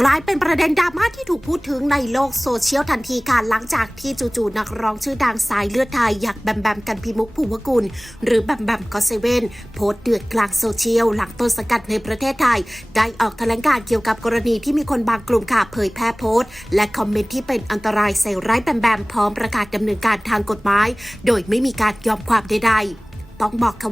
กลายเป็นประเด็นดราม่าที่ถูกพูดถึงในโลกโซเชียลทันทีค่ะหลังจากที่จู่ๆนักร้องชื่อดังสายเลือดไทยอยากแบมแบมกันพิมุกภูวกุล หรือแบมแบมก็เซเว่นโพสต์เดือดกลางโซเชียล หลังต้นสกัดในประเทศไทย ได้ออกแถลงการเกี่ยวกับกรณีที่มีคนบางกลุ่มค่ะเผยแพร่โพสต์ และคอมเมนต์ที่เป็นอันตรายใส่ร้ายแบมแบมพร้อมประกาศดำเนินการทางกฎหมาย โดยไม่มีการยอมความใดๆ ต้องบอกค่ะ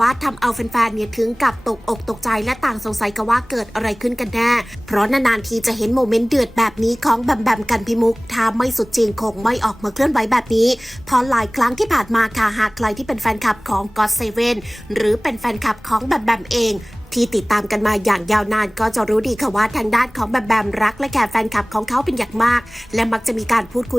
ว่าทำเอาแฟนๆ เนี่ยถึงกับตกอกตกใจและต่างสงสัยกันว่าเกิดอะไรขึ้นกันแน่ เพราะนานๆทีจะเห็นโมเมนต์เดือดแบบนี้ของแบมแบมกันพิมุก ถ้าไม่สุดจริงคงไม่ออกมาเคลื่อนไหวแบบนี้เพราะหลายครั้งที่ผ่านมาค่ะหากใครที่เป็นแฟนคลับของ God Seven หรือเป็นแฟนคลับของแบมแบมเอง ที่ติดตามกันมาอย่างยาวนานก็จะรู้ดีค่ะว่าทางด้านของแบมแบมรัก และแก่แฟนคลับของเขาเป็นอย่างมาก และมักจะมีการพูดคุ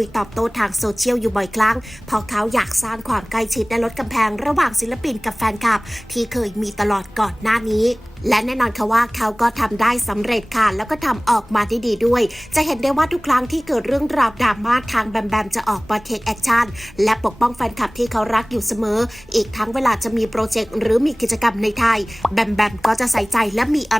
ยตอบโต้ทางโซเชียลอยู่บ่อยครั้งเพราะเขาอยากสร้างความใกล้ชิดและลดกำแพงระหว่างศิลปินกับแฟนคลับ ที่เคยมีตลอดก่อนหน้านี้ และแน่นอนค่ะว่าเขาก็ทำได้สำเร็จค่ะ แล้วก็ทำออกมาได้ดีด้วย จะเห็นได้ว่าทุกครั้งที่เกิดเรื่องราวดราม่าทางแบมแบมจะออกมาเทคแอคชั่นและปกป้องแฟนคลับที่เขารักอยู่เสมอ อีกทั้งเวลาจะมีโปรเจกต์หรือมีกิจกรรมในไทย แบมแบมก็จะใส่ใจและมีอะ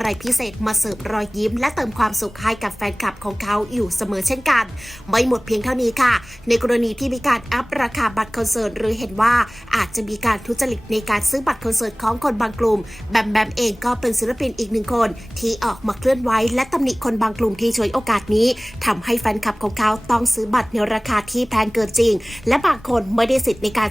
ไรพิเศษมาเสิร์ฟรอยยิ้ม และเติมความสุขให้กับแฟนคลับของเขาอยู่เสมอเช่นกัน ไม่หมดเพียงเท่านี้ค่ะ ในกรณีที่มีการอัพราคาบัตรคอนเสิร์ตหรือเห็นว่าอาจจะมีการทุจริตในการซื้อบัตรคอนเสิร์ตของคนบางกลุ่มแบมแบมเองก็เป็นศิลปินอีกหนึ่งคน ที่ออกมาเคลื่อนไหวและตำหนิคนบางกลุ่มที่ฉวยโอกาสนี้ทำให้แฟนคลับของเขาต้องซื้อบัตรในราคาที่แพงเกินจริง และบางคนไม่ได้สิทธิ์ในการ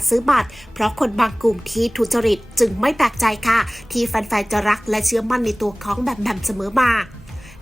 ซื้อบัตร เพราะคนบางกลุ่มที่ทุจริตจึงไม่แปลกใจค่ะ ที่แฟนๆจะรักและเชื่อมั่นในตัวของแบบแบบเสมอมา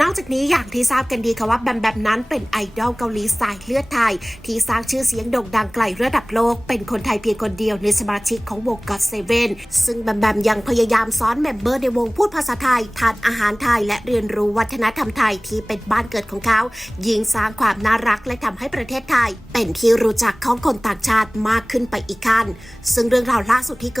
นอกจากนี้อย่างที่ทราบกันดีค่ะว่าแบมแบมนั้นเป็นไอดอลเกาหลีสายเลือดไทย ที่สร้างชื่อเสียงโด่งดังไกลระดับโลก เป็นคนไทยเพียงคนเดียวในสมาชิกของวงก็ t เซเว่นซึ่งแบมแบมยังพยายามสอนเมมเบอร์ในวงพูดภาษาไทย ทานอาหารไทย และเรียนรู้วัฒนธรรมไทยที่เป็นบ้านเกิดของเขา ยิ่งสร้างความน่ารักและทำให้ประเทศไทย เป็นที่รู้จักของคนต่างชาติมากขึ้นไปอีกขั้น ซึ่งเรื่องราวล่าสุดที่เ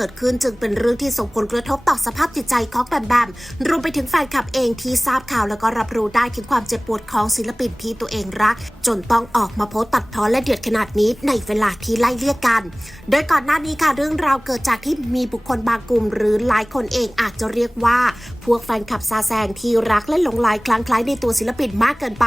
กิดขึ้นจึงเป็นเรื่องที่ส่งผลกระทบต่อสภาพจิตใจของแบมแบมรวมไปถึงแฟนคลับเองที่ทราบข่าวแล้วก็รบรู้ได้ถึงความเจ็บปวดของศิลปินที่ตัวเองรัก จนต้องออกมาโพสตัดพ้อและเดือดขนาดนี้ในเวลาที่ไล่เลี่ยกัน โดยก่อนหน้านี้ค่ะเรื่องราวเกิดจากที่มีบุคคลบางกลุ่ม หรือหลายคนเองอาจจะเรียกว่า พวกแฟนคลับซาแซงที่รักและหลงไหลคลั่งไคล้ในตัวศิลปินมากเกินไป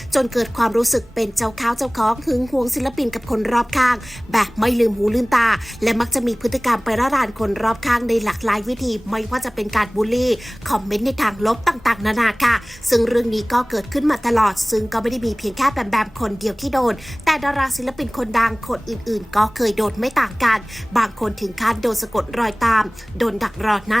จนเกิดความรู้สึกเป็นเจ้าข้าวเจ้าของหึงหวงศิลปินกับคนรอบข้าง แบบไม่ลืมหูลืมตา และมักจะมีพฤติกรรมไประรานคนรอบข้างในหลากหลายวิธี ไม่ว่าจะเป็นการบูลลี่คอมเมนต์ในทางลบต่างๆ นานาค่ะ ซึ่งเรื่องนี้ก็เกิดขึ้นมาตลอด ซึ่งก็ไม่ได้มีเพียงแค่แบมแบมคนเดียวที่โดน แต่ดาราศิลปินคนดังคนอื่นๆ ก็เคยโดนไม่ต่างกัน บางคนถึงขั้นโดนสะกดรอยตาม โดนดักรอหน้า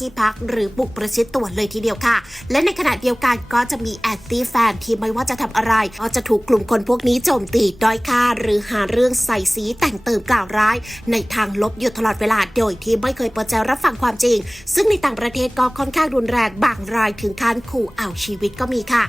ที่พัก หรือบุกประชิดตัวเลยทีเดียวค่ะ และในขณะเดียวกันก็จะมีแอนตี้แฟนที่ไม่ว่าจะทำอะไร ก็จะถูกกลุ่มคนพวกนี้โจมตีด้อยค่า หรือหาเรื่องใส่สีแต่งเติมกล่าวร้าย ในทางลบอยู่ตลอดเวลาโดยที่ไม่เคยเปิดใจรับฟังความจริง ซึ่งในต่างประเทศก็ค่อนข้างรุนแรงบางรายถึงขั้นขู่เอาชีวิตก็มีค่ะ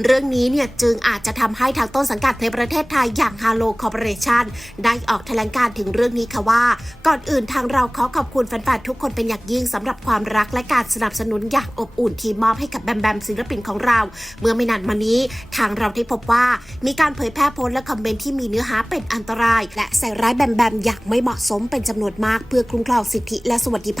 เรื่องนี้เนี่ยจึงอาจจะทำให้ทางต้นสังกัดในประเทศไทยอย่าง Halo Corporation ได้ออกแถลงการถึงเรื่องนี้ค่ะว่า ก่อนอื่นทางเราขอขอบคุณแฟนๆทุกคนเป็นอย่างยิ่งสำหรับความรักและการสนับสนุนอย่างอบอุ่นที่มอบให้กับแบมแบมศิลปินของเรา เมื่อไม่นานมานี้ ทางเราได้พบว่ามีการเผยแพร่โพสต์และคอมเมนต์ที่มีเนื้อหาเป็นอันตราย และใส่ร้ายแบมแบมอย่างไม่เหมาะสมเป็นจำนวนมาก เพื่อคุ้มครองสิทธิและสวัสดิภ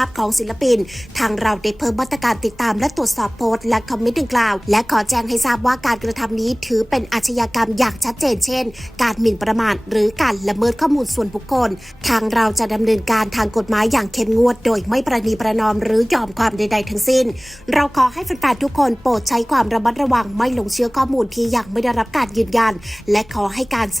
าพของศิลปิน ทางเราได้เพิ่มมาตรการติดตามและตรวจสอบโพสต์และคอมเมนต์ดังกล่าว และขอแจ้งให้ทราบว่าการกระทำนี้ถือเป็นอาชญากรรมอย่างชัดเจนเช่น การหมิ่นประมาทหรือการละเมิดข้อมูลส่วนบุคคล ทางเราจะดำเนินการทางกฎหมายอย่างเข้มงวด โดยไม่ประนีประนอมหรือยอมความใด ๆ ทั้งสิ้น เราขอให้แฟนๆทุกคนโปรดใช้ความระมัดระวังไม่หลงเชื่อข้อมูลที่ยังไม่ได้รับการยืนยัน และขอให้การส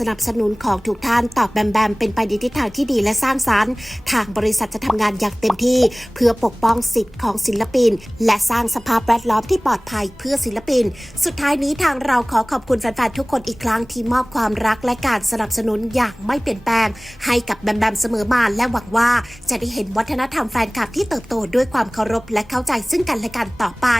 นับสนุนของทุกท่านตอบแบมแบมเป็นไปในทิศทางที่ดีและสร้างสรรค์ ทางบริษัทจะทำงานอย่างเต็มที่ เพื่อปกป้องสิทธิ์ของศิลปิน และสร้างสภาพแวดล้อมที่ปลอดภัยเพื่อศิลปิน สุดท้ายนี้ทางเราขอขอบคุณแฟนๆทุกคนอีกครั้งที่มอบความรักและการสนับสนุนอย่างไม่เปลี่ยนแปลง ให้กับแบมแบมเสมอมาและหวังว่าจะได้เห็นวัฒนธรรมแฟนคลับที่เติบโตด้วยความเคารพและเข้าใจซึ่งกันและกันต่อไป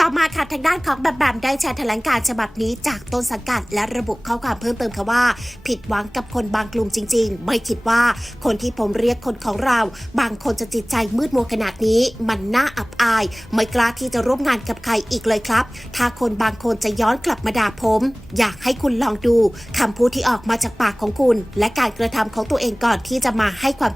ต่อมาค่ะทางด้านของแบมแบมได้แชร์แถลงการฉบับนี้จากต้นสังกัด และระบุข้อความเพิ่มเติมค่ะว่า ผิดหวังกับคนบางกลุ่มจริง ๆ ไม่คิดว่าคนที่ผมเรียกคนของเรา บางคนจะจิตใจมืดมัวขนาดนี้ มันน่าอับอาย ไม่กล้าที่จะร่วมงานกับใครอีกเลยครับ ถ้าคนบางคนจะย้อนกลับมาด่าผม อยากให้คุณลองดูคำพูดที่ออกมาจากปากของคุณ และการกระทำของตัวเองก่อนที่จะมาให้ความ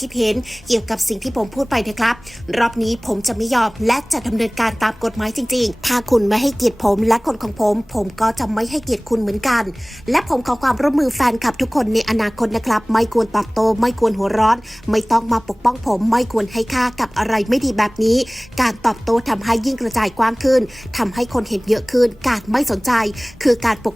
คิดเห็น เกี่ยวกับสิ่งที่ผมพูดไปนะครับ รอบนี้ผมจะไม่ยอมและจะดำเนินการตามกฎหมายจริง ๆ ถ้าคุณไม่ให้เกียรติผมและคนของผม ผมก็จะไม่ให้เกียรติคุณเหมือนกัน และผมขอความร่วมมือแฟนคลับทุกคนในอนาคตนะครับ ไม่ควรตอบโต้ไม่ควรหัวร้อน ไม่ต้องมาปกป้องผม ไม่ควรให้ค่ากับอะไรไม่ดีแบบนี้ การตอบโต้ทำให้ยิ่งกระจายกว้างขึ้นทำให้คนเห็นเยอะขึ้น การไม่สนใจใจ คือการปก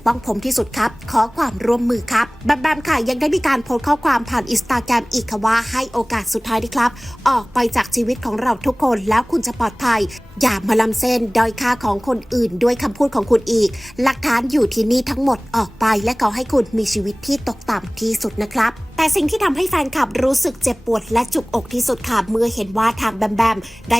ป้องผมที่สุดครับ ขอความร่วมมือครับแบมแบมค่ะยังได้มีการโพสต์ข้อความผ่านอินสตาแกรมอีกค่ะว่าให้โอกาสสุดท้ายดีครับ ออกไปจากชีวิตของเราทุกคนแล้วคุณจะปลอดภัย อย่ามาลำเส้นดอยค่าของคนอื่นด้วยคำพูดของคุณอีก หลักฐานอยู่ที่นี่ทั้งหมดออกไป และขอให้คุณมีชีวิตที่ตกต่ำที่สุดนะครับ แต่สิ่งที่ทำให้แฟนคลับรู้สึกเจ็บปวดและจุกอกที่สุดค่ะ เมื่อเห็นว่าทางแบมแบมได้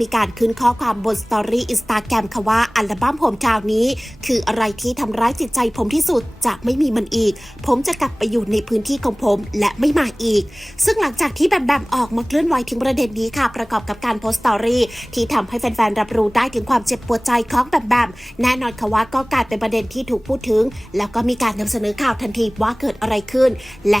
มีการขึ้นข้อความบนสตอรี่อินสตาแกรมค่ะว่าอัลบั้มผมคราวนี้ คืออะไรที่ทำร้ายจิตใจผมที่สุดจะไม่มีมันอีก ผมจะกลับไปอยู่ในพื้นที่ของผมและไม่มาอีก ซึ่งหลังจากที่แบมแบมออกมาเคลื่อนไหวถึงประเด็นนี้ค่ะ ประกอบกับการโพสต์สตอรี่ที่ทำให้แฟนๆรับรู้ได้ถึงความเจ็บปวดใจของแบมแบมแน่นอนค่ะว่าก็กลายเป็นประเด็นที่ถูกพูดถึง แล้วก็มีการนำเสนอข่าวทันทีว่าเกิดอะไรขึ้น และ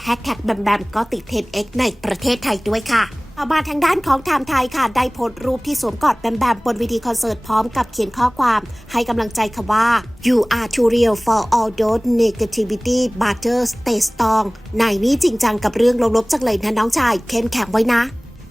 แฮชแท็กแบมแบมก็ติดเทรนด์ X ในประเทศไทยด้วยค่ะต่อมาทางด้านของไทม์ไทยค่ะ ได้โพสต์รูปที่สวมกอดแบมแบมบนเวทีคอนเสิร์ตพร้อมกับเขียนข้อความ ให้กำลังใจค่ะว่า you are too real for all those negativity butter stay strong นายนี่จริงจังกับเรื่องลบๆจังเลยนะน้องชายเข้มแข็งไว้นะ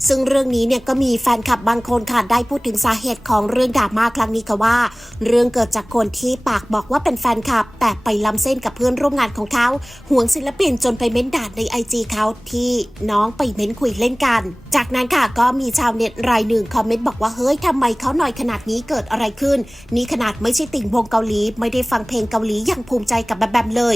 ซึ่งเรื่องนี้เนี่ยก็มีแฟนคลับบางคนค่ะได้พูดถึงสาเหตุของเรื่องดราม่าครั้งนี้ค่ะว่า เรื่องเกิดจากคนที่ปากบอกว่าเป็นแฟนคลับ แต่ไปล้ำเส้นกับเพื่อนร่วมงานของเขาห่วงศิลปินจนไปเม้นด่าในไอจีเขาที่น้องไปเม้นคุยเล่นกัน จากนั้นค่ะก็มีชาวเน็ตรายหนึ่งคอมเมนต์บอกว่าเฮ้ยทำไมเขาหน่อยขนาดนี้เกิดอะไรขึ้น นี่ขนาดไม่ใช่ติ่งวงเกาหลี ไม่ได้ฟังเพลงเกาหลีอย่างภูมิใจกับแบมแบมเลย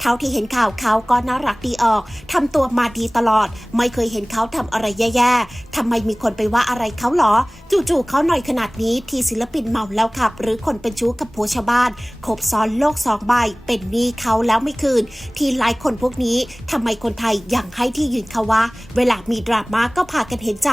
เท่าที่เห็นข่าวเขาก็น่ารักดีออกทำตัวมาดีตลอด ไม่เคยเห็นเขาทำอะไรแย่ๆทำไมมีคนไปว่าอะไรเขาหรอ จู่ๆเขาหน่อยขนาดนี้ที่ศิลปินเมาแล้วขับ หรือคนเป็นชู้กับผัวชาวบ้านคบซ้อนโลกสองใบ เป็นหนี้เขาแล้วไม่คืน ที่หลายคนพวกนี้ทำไมคนไทยยังให้ที่ยืนเขาว่า เวลามีดราม่าก็พากันเห็นใจ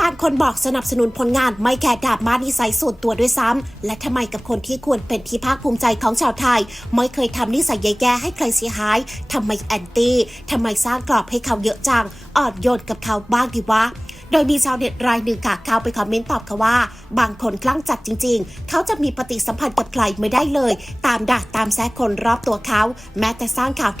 บางคนบอกสนับสนุนผลงานไม่แค่ดราม่านิสัยส่วนตัวด้วยซ้ำและทำไมกับคนที่ควรเป็นที่ภาคภูมิใจของชาวไทย ไม่เคยทำนิสัยแย่ๆให้ใครเสียหายทำไมแอนตี้ทำไมสร้างกรอบให้เขาเยอะจังอ่อนโยนกับเขาบ้างดีวะ โดยมีชาวเน็ตรายหนึ่งค่ะเข้าไปคอมเมนต์ตอบค่ะว่า บางคนคลั่งจัดจริง ๆ เขาจะมีปฏิสัมพันธ์กับใครไม่ได้เลย ตามด่าตามแซะคนรอบตัวเขา แม้แต่สร้างข่าวเ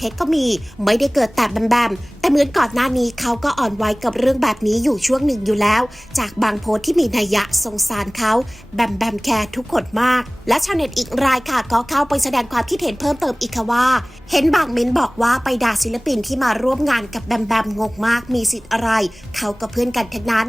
ท็จก็มี ไม่ได้เกิดแต่แบมแบมแต่เหมือนก่อนหน้านี้เขาก็อ่อนไหวกับเรื่องแบบนี้อยู่ช่วงหนึ่งอยู่แล้ว จากบางโพสที่มีนัยยะสงสารเขาแบมแบมแคร์ทุกคนมาก และชาวเน็ตอีกรายค่ะก็เข้าไปแสดงความคิดเห็นเพิ่มเติมอีกค่ะว่า เห็นบางเม้นบอกว่าไปด่าศิลปินที่มาร่วมงานกับแบมแบมงงมากมีสิทธิ์อะไร เขาก็เพื่อนกันทั้งนั้น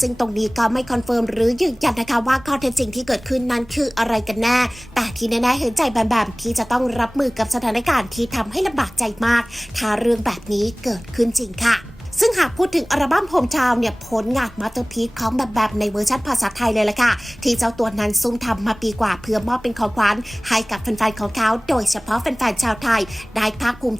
ซึ่งตรงนี้ก็ไม่คอนเฟิร์มหรือยืนยันนะคะว่าข้อเท็จจริงที่เกิดขึ้นนั้นคืออะไรกันแน่ แต่ที่แน่ๆเห็นใจแบมแบมที่จะต้องรับมือกับสถานการณ์ที่ทำให้ลำบากใจมาก ถ้าเรื่องแบบนี้เกิดขึ้นจริงค่ะ ซึ่งหากพูดถึงอัลบั้มโฮมทาวน์เนี่ยผลงานมาสเตอร์พีซของแบบแบบในเวอร์ชันภาษาไทยเลยละค่ะ ที่เจ้าตัวนั้นซุ่มทำมาปีกว่าเพื่อมอบเป็นของขวัญให้กับแฟนๆของเขา โดยเฉพาะแฟนๆชาวไทย ได้ภาคภูมิ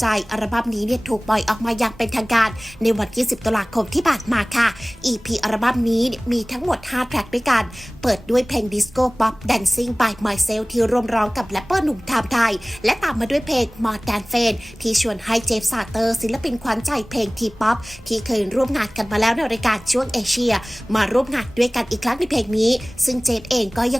ใจอัลบั้มนี้เนี่ยถูกปล่อยออกมาอย่างเป็นทางการ ในวันที่ 10ตุลาคมที่ผ่านมาค่ะ EP อัลบั้มนี้มีทั้งหมด 5 แทร็กด้วยกัน เปิดด้วยเพลงดิสโก้ป๊อป Dancing by Myself ที่ร่วมร้องกับแรปเปอร์หนุ่มไทม์ไทย และตามมาด้วยเพลง More Than f a n ที่ชวนให้เจฟซาเตอร์ ศิลปินขวัญใจเพลงทีป๊อปที่เคยร่วมงานกันมาแล้วในรายการช่วงเอเชีย มาร่วมงานด้วยกันอีกครั้งในเพลงนี้ ซึ่งเจฟเองก็ยั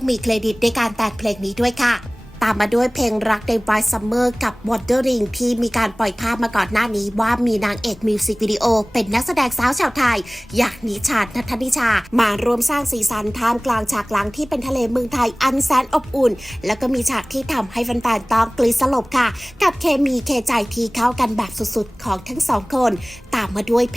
งมีเครดิตในการแต่งเพลงนี้ด้วยค่ะ ตามมาด้วยเพลงรักใน Bright Summer กับ Wandering ที่มีการปล่อยภาพมาก่อนหน้านี้ว่ามีนางเอกมิวสิกวิดีโอ เป็นนักแสดงสาวชาวไทย อย่างนิชานัทนิชา มารวมสร้างสีสันท่ามกลางฉากหลังที่เป็นทะเลเมืองไทยอันแสนอบอุ่น แล้วก็มีฉากที่ทำให้แฟนๆต้องกรีดสลบค่ะ กับเคมีเคใจที่เข้ากันแบบสุดๆ ของทั้งสองคน ตามมาด้วยเพ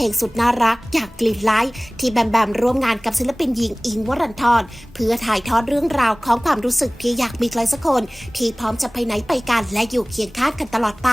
ลงสุดน่ารักอยากกลิ่นไลท์ที่แบมแบมร่วมงานกับศิลปินหญิงอิงวรันทรเพื่อถ่ายทอดเรื่องราวของความรู้สึกที่อยากมีใครสักคนที่พร้อมจะไปไหนไปกันและอยู่เคียงข้างกันตลอดไป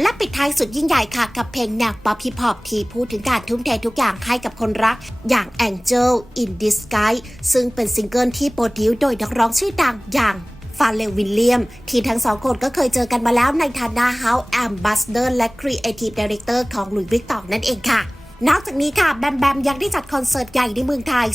และปิดท้ายสุดยิ่งใหญ่ค่ะ กับเพลงแนวป๊อปฮิปฮอปที่พูดถึงการทุ่มเททุกอย่างให้กับคนรัก อย่าง Angel in Disguise ซึ่งเป็นซิงเกิลที่โปรดิวโดยนักร้องชื่อดังอย่างฟาเลวิลเลียม ที่ทั้งสองคนก็เคยเจอกันมาแล้วในฐานะ House Ambassador และ Creative Director ของ Louis Vuitton นั่นเองค่ะ นอกจากนี้ค่ะแบมแบมยังได้จัดคอนเสิร์ตใหญ่ในเมืองไทย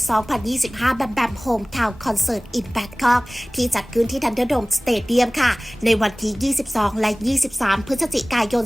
2025 แบมแบมโฮมทาวน์คอนเสิร์ตอินแบงคอกที่จัดขึ้นที่ทันเดอร์โดมสเตเดียมค่ะ ในวันที่ 22 และ 23 พฤศจิกายน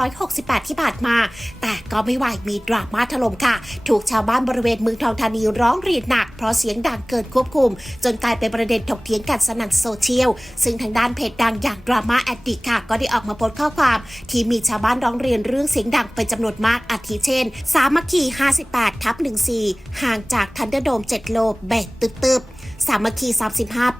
2568 ที่ผ่านมา แต่ก็ไม่ไหวมีดราม่าถล่มค่ะ ถูกชาวบ้านบริเวณเมืองทองธานีร้องเรียนหนัก เพราะเสียงดังเกินควบคุม จนกลายเป็นประเด็นถกเถียงกันสนั่นโซเชียล ซึ่งทางด้านเพจดังอย่างดราม่าแอดดิกค่ะ ก็ได้ออกมาโพสต์ข้อความ ที่มีชาวบ้านร้องเรียนเรื่องเสียงดังเป็นจำนวนมากอาทิเช่นสามัคคี58ทับ14 ห่างจากทันเดอร์โดม 7 โลเบตตึบๆ สามัคคี 35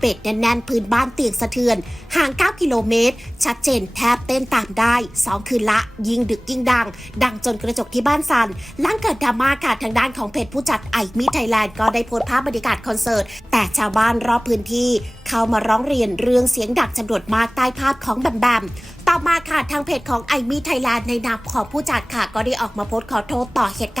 เป็ดแน่นๆ พื้นบ้านเตียงสะเทือน ห่าง 9 กิโลเมตร ชัดเจนแทบเต้นตามได้ 2 คืนละ ยิ่งดึกยิ่งดัง ดังจนกระจกที่บ้านสั่นหลังเกิดดราม่าค่ะทางด้านของเพจผู้จัดไอมิไทยแลนด์ก็ได้โพสต์ภาพบรรยากาศคอนเสิร์ต แต่ชาวบ้านรอบพื้นที่ เข้ามาร้องเรียนเรื่องเสียงดังจำนวนมากใต้ภาพของแบมแบม ต่อมาค่ะทางเพจของไอมี่ไทยแลนด์ในนามของผู้จัดค่ะ ก็ได้ออกมาโพสต์ขอโทษต่อเหตุก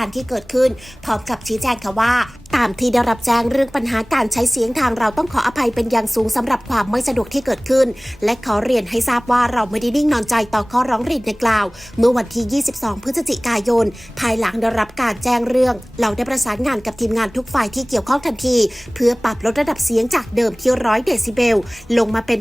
ารณ์ที่เกิดขึ้น พร้อมกับชี้แจงค่ะว่าตามที่ได้รับแจ้งเรื่องปัญหาการใช้เสียงทางเราต้องขออภัยเป็นอย่างสูงสำหรับความไม่สะดวกที่เกิดขึ้น และขอเรียนให้ทราบว่าเราไม่ได้นิ่งนอนใจต่อข้อร้องเรียนดังกล่าว เมื่อวันที่ 22 พฤศจิกายน ภายหลังได้รับการแจ้งเรื่อง เราได้ประสานงานกับทีมงานทุกฝ่ายที่เกี่ยวข้องทันที เพื่อปรับลดระดับเสียงจากเดิมที่ 100 เดซิเบล ลงมาเป็น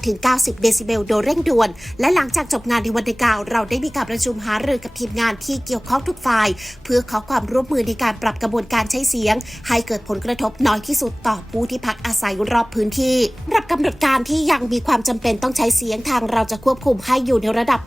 85-90 เดซิเบลโดยเร่งด่วนและหลังจากจบงานในวันดังกล่าวเราได้มีการประชุมหารือกับทีมงานที่เกี่ยวข้องทุกฝ่าย เพื่อขอความร่วมมือในการปรับกระบวนการใช้เสียง ให้เกิดผลกระทบน้อยที่สุดต่อผู้ที่พักอาศัยรอบพื้นที่รับกำหนดการที่ยังมีความจำเป็นต้องใช้เสียงทางเราจะควบคุมให้อยู่ในระดับ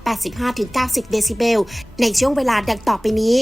85-90 เดซิเบล ในช่วงเวลาดังต่อไปนี้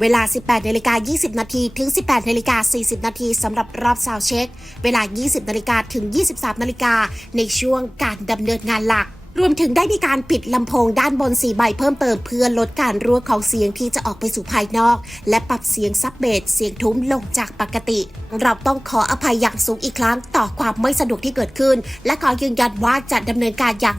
เวลา 18นาฬิกา20 นาที ถึง 18นาฬิกา40 นาทีสำหรับรอบซาวเช็ค เวลา 20นาฬิกาถึง 23นาฬิกาในช่วงการดำเนินงานหลัก รวมถึงได้มีการปิดลำโพงด้านบน4ใบเพิ่มเติมเพื่อลดการรั่วของเสียงที่จะออกไปสู่ภายนอก และปรับเสียงซับเบสเสียงทุ้มลงจากปกติ เราต้องขออภัยอย่างสูงอีกครั้งต่อความไม่สะดวกที่เกิดขึ้น และขอยืนยันว่าจะดำเนินการอย่าง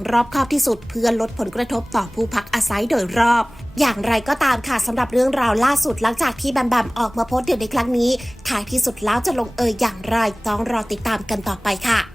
รอบคอบที่สุด เพื่อลดผลกระทบต่อผู้พักอาศัยโดยรอบอย่างไรก็ตามค่ะสำหรับเรื่องราวล่าสุดหลังจากที่แบมแบมออกมาโพสต์เดือดในครั้งนี้ท้ายที่สุดแล้วจะลงเอยอย่างไรต้องรอติดตามกันต่อไปค่ะ